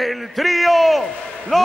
el trío Los.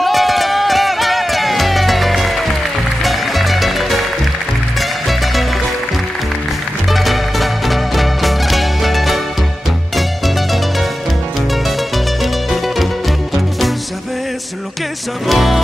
Sabes lo que es amor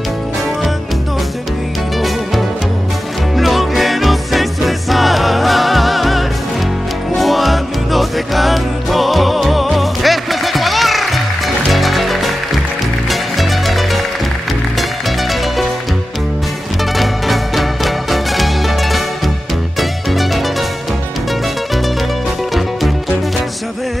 vez.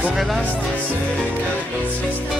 con el astro.